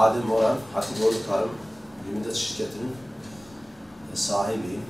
Adem Orhan, Hatipoğlu Tarım Limited şirketinin e, sahibiyim.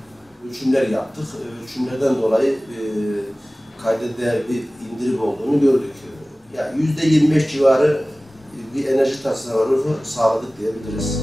Ölçümler yaptık. E, Ölçümlerden dolayı e, kayda değer bir indirim olduğunu gördük. Yani yüzde 25 civarı bir enerji tasarrufu sağladık diyebiliriz.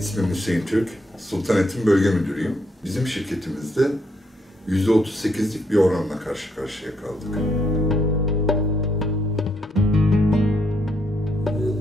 İsmim Hüseyin Türk, Sultanettin Bölge Müdürüyüm. Bizim şirketimizde %38'lik bir oranla karşı karşıya kaldık.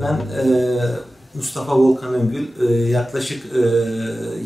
Ben e, Mustafa Volkan Öngül. E, yaklaşık e,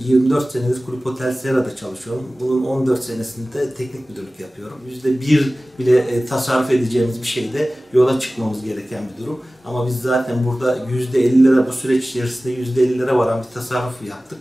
24 senedir Kulüp Otel Sera'da çalışıyorum. Bunun 14 senesinde teknik müdürlük yapıyorum. %1 bile e, tasarruf edeceğimiz bir şeyde yola çıkmamız gereken bir durum. Ama biz zaten burada %50'lere bu süreç içerisinde %50'lere varan bir tasarruf yaptık.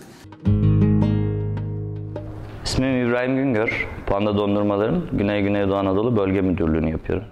İsmim İbrahim Güngör. Panda Dondurmaların Güney Güneydoğu Anadolu Bölge Müdürlüğü'nü yapıyorum.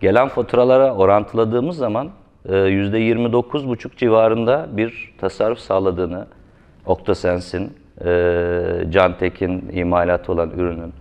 Gelen faturalara orantıladığımız zaman %29,5 civarında bir tasarruf sağladığını Octosens'in, e, Cantek'in imalatı olan ürünün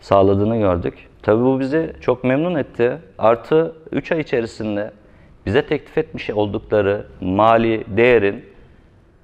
sağladığını gördük. Tabii bu bizi çok memnun etti. Artı 3 ay içerisinde bize teklif etmiş oldukları mali değerin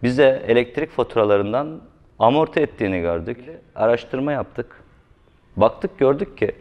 bize elektrik faturalarından amorti ettiğini gördük. Araştırma yaptık. Baktık gördük ki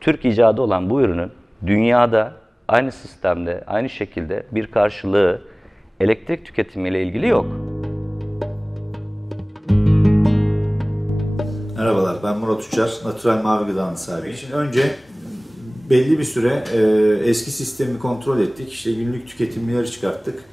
Türk icadı olan bu ürünün dünyada aynı sistemde, aynı şekilde bir karşılığı elektrik tüketimiyle ilgili yok. Merhabalar, ben Murat Uçar, Natural Mavi Gıda'nın sahibiyim. Şimdi önce belli bir süre e, eski sistemi kontrol ettik. İşte günlük tüketimleri çıkarttık.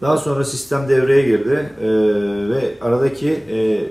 Daha sonra sistem devreye girdi e, ve aradaki e,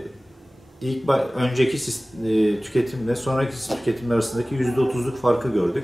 ilk önceki e, tüketimle sonraki tüketimler arasındaki %30'luk farkı gördük.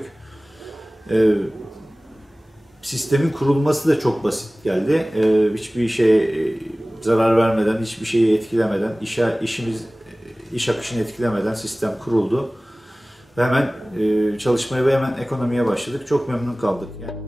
E, sistemin kurulması da çok basit geldi. E, hiçbir şeye e, zarar vermeden, hiçbir şeyi etkilemeden, işe, işimiz iş akışını etkilemeden sistem kuruldu. Ve hemen e, çalışmaya ve hemen ekonomiye başladık. Çok memnun kaldık. Yani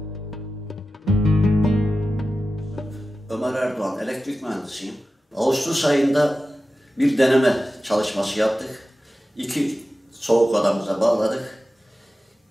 Ömer Erdoğan, elektrik mühendisiyim. Ağustos ayında bir deneme çalışması yaptık. İki soğuk odamıza bağladık.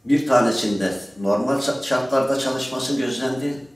Bir tanesinde normal şartlarda çalışması gözlendi.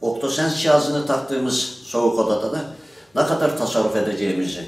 Oktosens cihazını taktığımız soğuk odada da ne kadar tasarruf edeceğimizi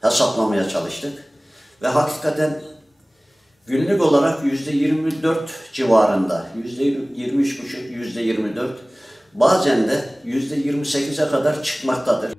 hesaplamaya çalıştık. Ve hakikaten günlük olarak yüzde 24 civarında, yüzde 23 buçuk, yüzde 24 bazen de yüzde 28'e kadar çıkmaktadır. Ee,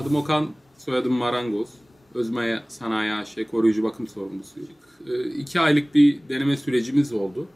Adım Okan, soyadım Marangoz. Özmaya Sanayi AŞ koruyucu bakım sorumlusuyum. Ee, İki aylık bir deneme sürecimiz oldu.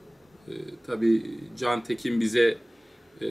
Ee, Tabii Can Tekin bize e,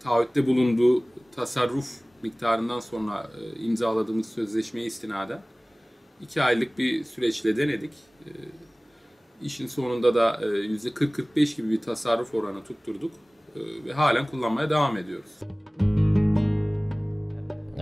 taahhütte bulunduğu tasarruf miktarından sonra e, imzaladığımız sözleşmeye istinaden iki aylık bir süreçle denedik. Ee, İşin sonunda da e, %40-45 gibi bir tasarruf oranı tutturduk e, ve halen kullanmaya devam ediyoruz.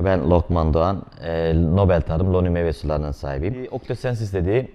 Ben Lokman Doğan, e, Nobel Tarım Loni Meyve Suları'nın sahibiyim. Octosensis dediği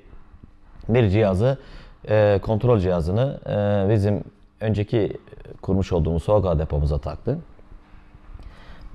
bir cihazı, e, kontrol cihazını e, bizim önceki kurmuş olduğumuz soğuk depomuza taktı.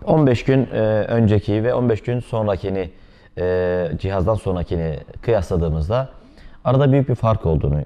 15 gün e, önceki ve 15 gün sonrakini e, cihazdan sonrakini kıyasladığımızda arada büyük bir fark olduğunu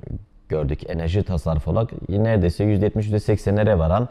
gördük. Enerji tasarrufu olarak neredeyse %70-%80'lere varan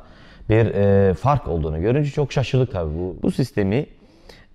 bir e, fark olduğunu görünce çok şaşırdık tabii bu. Bu sistemi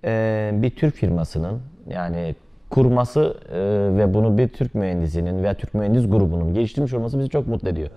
e, bir Türk firmasının yani kurması e, ve bunu bir Türk mühendisinin veya Türk mühendis grubunun geliştirmiş olması bizi çok mutlu ediyor.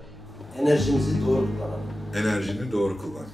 Enerjimizi doğru kullanalım. Enerjini doğru kullan.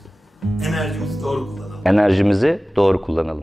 Enerjimizi doğru kullanalım. Enerjimizi doğru kullanalım.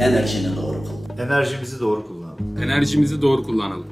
Enerjini doğru kullan. enerjimizi doğru kullanalım. Enerjimizi doğru kullanalım.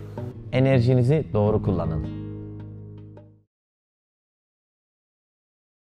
Enerjinizi doğru kullanın.